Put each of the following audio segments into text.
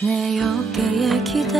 내 어깨에 기대.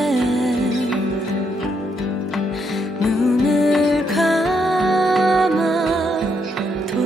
눈을 감아도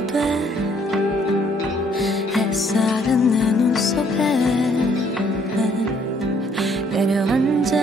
돼. 햇살은 내 눈썹에. 내려앉았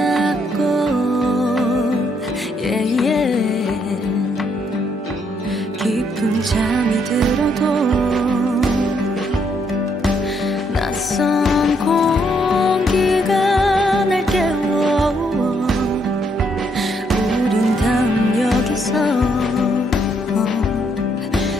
여기서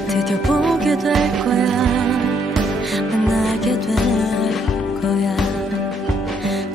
드디어 보게 될 거야. 만나게 될 거야.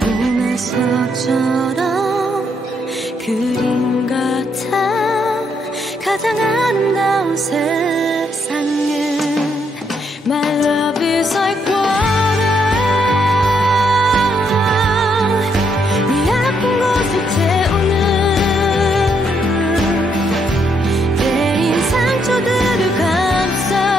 꿈에서처럼 그림 같아. 가장 아름다운 세상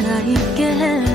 살아있게 해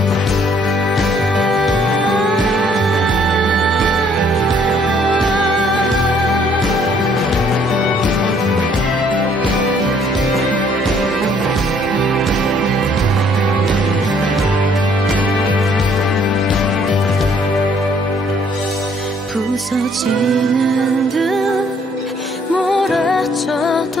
부서지는 듯 몰아쳐도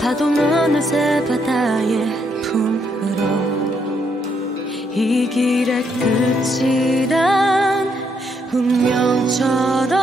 파도는 어느새 바다의 품으로 이 길의 끝이란 운명처럼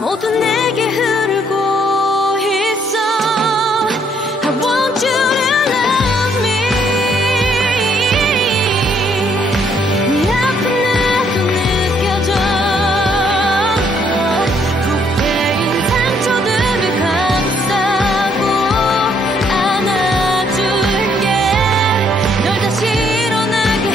모두 내게 흐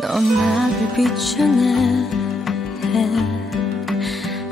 넌 나를 비추네.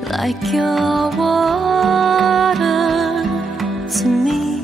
Like your water to me.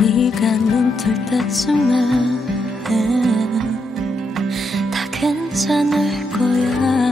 네가 눈뜰 때쯤에 다 괜찮을 거야